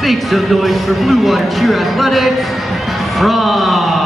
Make some noise for Blue Water Cheer Athletics from...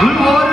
Blue Water.